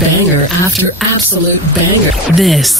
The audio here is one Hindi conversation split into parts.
banger after absolute banger. This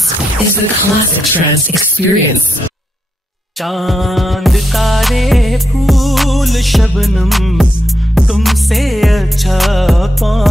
is the Classic Trance Experience. चांद तारे फूल शबनम तुमसे अच्छा कौन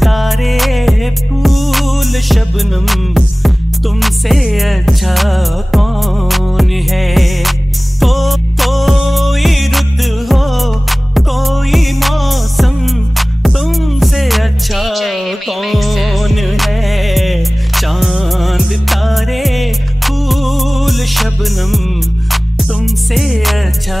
तुमसे अच्छा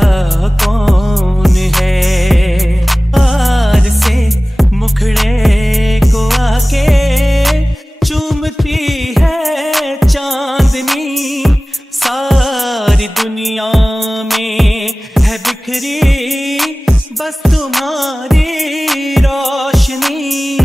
कौन है? आर से मुखड़े को आके चूमती है चांदनी। सारी दुनिया में है बिखरी, बस तुम्हारी रोशनी।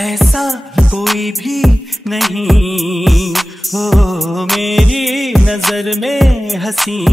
ऐसा कोई भी नहीं। हो मेरी नज़र में हसी।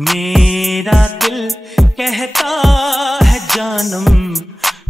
मेरा दिल कहता है, जानम,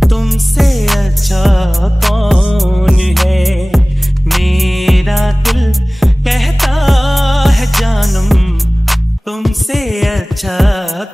तुमसे अच्छा कौन है? मेरा दिल कहता है, जानम, तुमसे अच्छा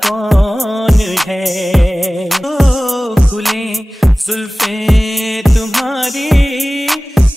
कौन है? ओ खुले जुल्फे तुम्हारी,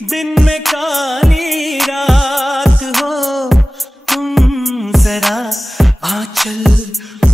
दिन में काली रात। आंचल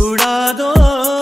उड़ा दो।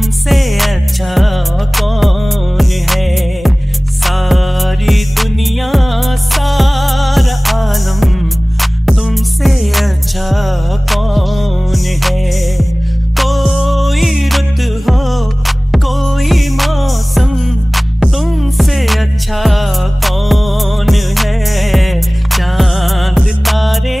अच्छा कौन है? चाँद तारे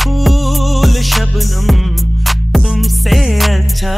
फूल शबनम तुमसे अच्छा